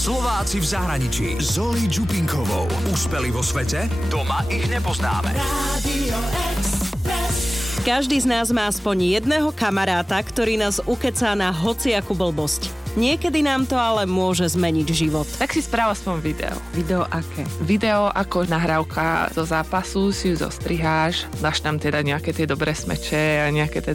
Slováci v zahraničí. Zoli Čupinkovou. Úspeli vo svete? Doma ich nepoznáme. Radio Express. Každý z nás má aspoň jedného kamaráta, ktorý nás ukecá na hociakú blbosť. Niekedy nám to ale môže zmeniť život. Tak si správ aspoň video. Video aké? Video ako nahrávka zo zápasu, si ju zostriháš, dáš tam teda nejaké tie dobré smeče a nejaké tie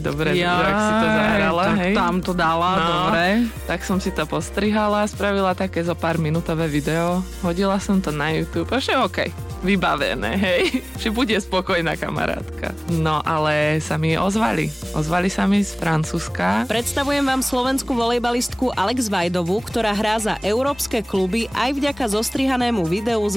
dobré, Ja, jak si to zahrala, hej? Tam to dala, No. dobre. Tak som si to postrihala, spravila také zo pár minútové video, hodila som to na YouTube a že OK, vybavené, hej, že bude spokojná kamarátka. No ale sa mi ozvali, ozvali sa mi z Francúzska, Predstavujem vám slovenskú volejbalistku Alex Vajdovú, ktorá hrá za európske kluby aj vďaka zostrihanému videu z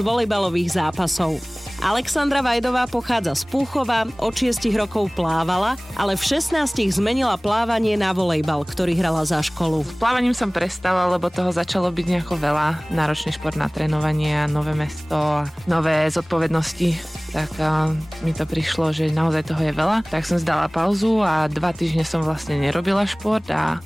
volejbalových zápasov. Alexandra Vajdová pochádza z Púchova, od 6 rokov plávala, ale v 16 zmenila plávanie na volejbal, ktorý hrala za školu. Plávaním som prestala, lebo toho začalo byť nejako veľa. Náročný šport na trénovanie nové mesto nové zodpovednosti. Tak a, mi to prišlo, že naozaj toho je veľa. Tak som zdala pauzu a dva týždne som vlastne nerobila šport a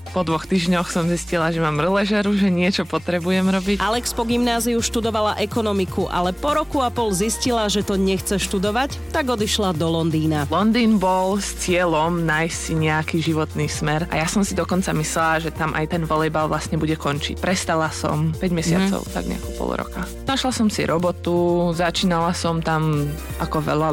po dvoch týždňoch som zistila, že mám rležeru, že niečo potrebujem robiť. Alex po gymnáziu študovala ekonomiku, ale po roku a pol zistila, že to nechce študovať, tak odišla do Londýna. Londýn bol s cieľom nájsť si nejaký životný smer a ja som si dokonca myslela, že tam aj ten volejbal vlastne bude končiť. Prestala som 5 mesiacov, mm. tak nejako pol roka. Našla som si robotu, začínala som tam ako veľa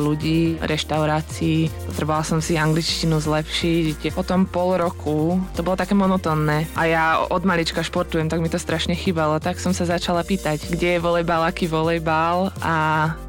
ľudí, reštaurácií, potrebovala som si angličtinu zlepšiť. Potom pol roku to bolo také monotónne a ja od malička športujem, tak mi to strašne chýbalo, tak som sa začala pýtať, kde je volejbal, aký volejbal a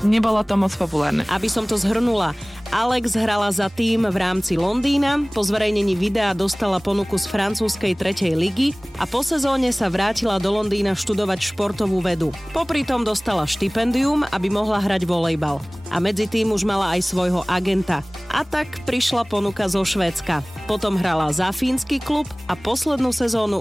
nebolo to moc populárne. Aby som to zhrnula, Alex hrala za tým v rámci Londýna, po zverejnení videa dostala ponuku z francúzskej tretej ligy a po sezóne sa vrátila do Londýna študovať športovú vedu. Popri tom dostala štipendium, aby mohla hrať volejbal. A medzi tým už mala aj svojho agenta. A tak prišla ponuka zo Švédska. Potom hrala za fínsky klub a poslednú sezónu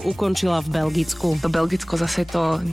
ukončila v Belgicku. To Belgicko zase to,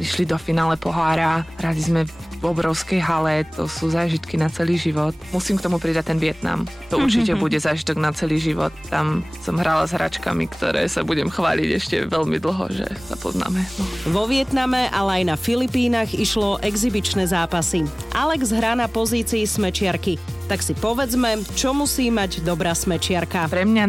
išli do finále pohára, hrali sme v obrovskej hale, to sú zážitky na celý život. Musím k tomu pridať ten Vietnam. To určite bude zážitok na celý život. Tam som hrala s hračkami, ktoré sa budem chváliť ešte veľmi dlho, že sa poznáme. No. Vo Vietname, ale aj na Filipínach išlo exibičné zápasy. Alex hrá na pozícii smečiarky. Tak si povedzme, čo musí mať dobrá smečiarka. Pre mňa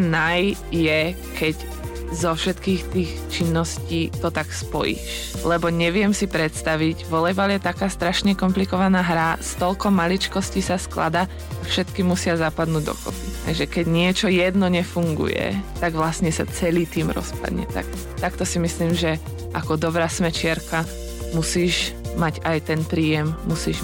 naj je, keď zo všetkých tých činností to tak spojíš. Lebo neviem si predstaviť, volejbal je taká strašne komplikovaná hra, z toľko maličkosti sa sklada, všetky musia zapadnúť dokopy. Takže keď niečo jedno nefunguje, tak vlastne sa celý tým rozpadne. Tak, takto si myslím, že ako dobrá smečiarka musíš mať aj ten príjem, musíš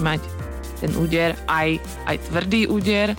mať ten úder, aj, aj tvrdý úder,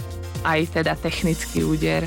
aj teda technický úder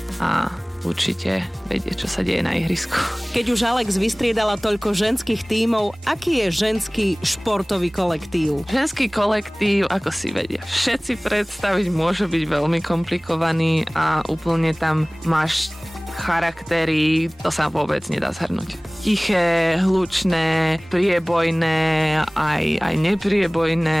a určite vedie, čo sa deje na ihrisku. Keď už Alex vystriedala toľko ženských tímov, aký je ženský športový kolektív? Ženský kolektív, ako si vedia, všetci predstaviť môže byť veľmi komplikovaný a úplne tam máš charaktery, to sa vôbec nedá zhrnúť. Tiché, hlučné, priebojné, aj, aj nepriebojné,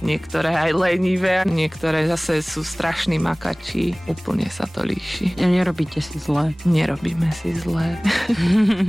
niektoré aj lenivé, niektoré zase sú strašní makači, úplne sa to líši. Nerobíte si zle. Nerobíme si zle.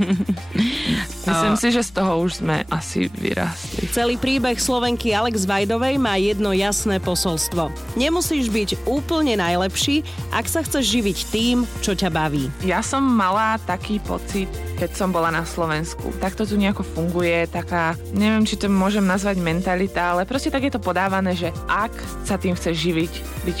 Myslím si, že z toho už sme asi vyrástli. Celý príbeh Slovenky Alex Vajdovej má jedno jasné posolstvo. Nemusíš byť úplne najlepší, ak sa chceš živiť tým, čo ťa baví. Ja som mala taký pocit, keď som bola na Slovensku. Tak to tu nejako funguje, taká, neviem, či to môžem nazvať mentalita, ale proste tak je to podávané, že ak sa tým chceš živiť, byť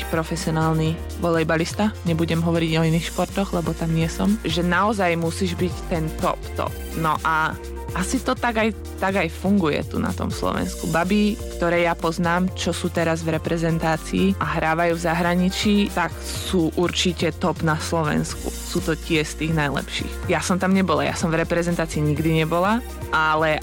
profesionálny volejbalista, nebudem hovoriť o iných športoch, lebo tam nie som, že naozaj musíš byť ten top, top. No a asi to tak aj, tak aj funguje tu na tom Slovensku. Baby, ktoré ja poznám, čo sú teraz v reprezentácii a hrávajú v zahraničí, tak sú určite top na Slovensku. Sú to tie z tých najlepších. Ja som tam nebola, ja som v reprezentácii nikdy nebola, ale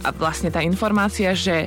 vlastne tá informácia, že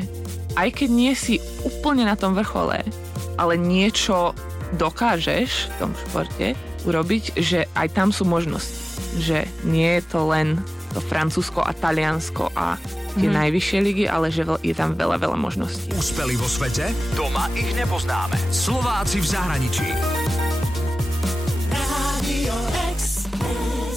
aj keď nie si úplne na tom vrchole, ale niečo dokážeš v tom športe urobiť, že aj tam sú možnosti. Že nie je to len to Francúzsko a Taliansko a tie mm. najvyššie ligy, ale že je tam veľa, veľa možností. Úspeli vo svete? Doma ich nepoznáme. Slováci v zahraničí.